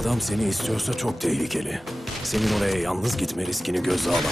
Adam seni istiyorsa çok tehlikeli. Senin oraya yalnız gitme riskini göze alamam.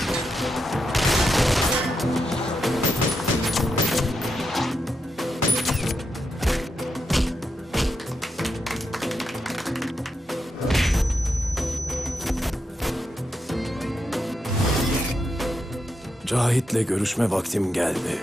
Cahit'le görüşme vaktim geldi.